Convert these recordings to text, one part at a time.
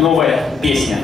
Новая песня.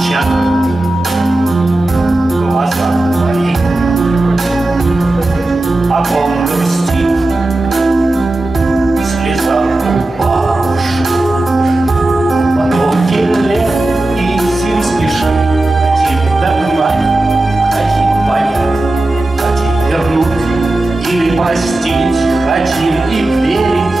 Хотим и верить,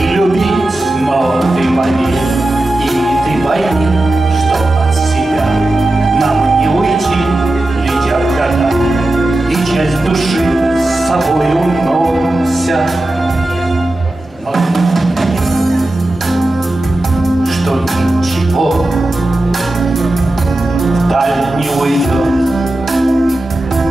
и любить, но ты поверь, и ты пойми, что от себя нам не уйти, летят года, и часть души с собой уносят.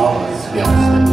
Снова звезды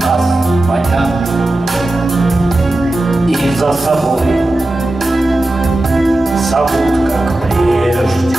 нас манят и за собой зовут как прежде.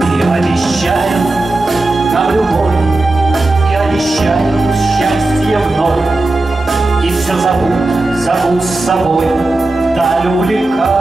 И обещают нам любовь и обещают счастье вновь. И все зовут, зовут с собой, даль увлекая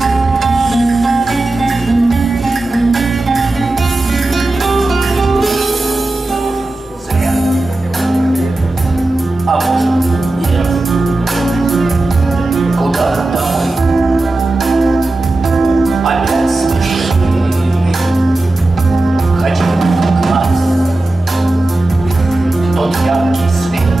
тот яркий свет,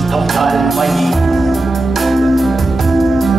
что вдаль манит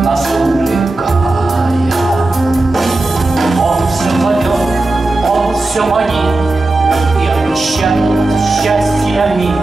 нас увлекая. Он все зовет, он все манит, и обещает счастье миг,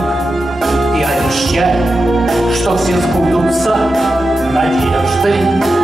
и обещает, что все сбудутся надежды.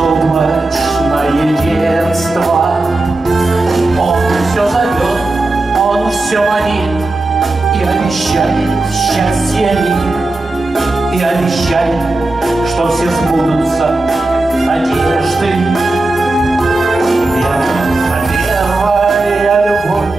Безоблачное детство. Он все зовет, он все манит, и обещает счастье и обещает, что все сбудутся надежды. Первая любовь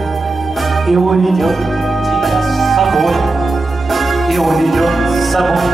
и уведет тебя с собой, и уведет с собой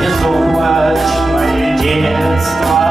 безоблачное детство.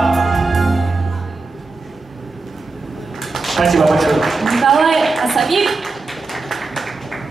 Спасибо большое. Николай Асабик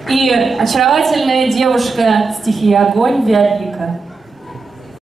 и очаровательная девушка стихии «Огонь» Виолика.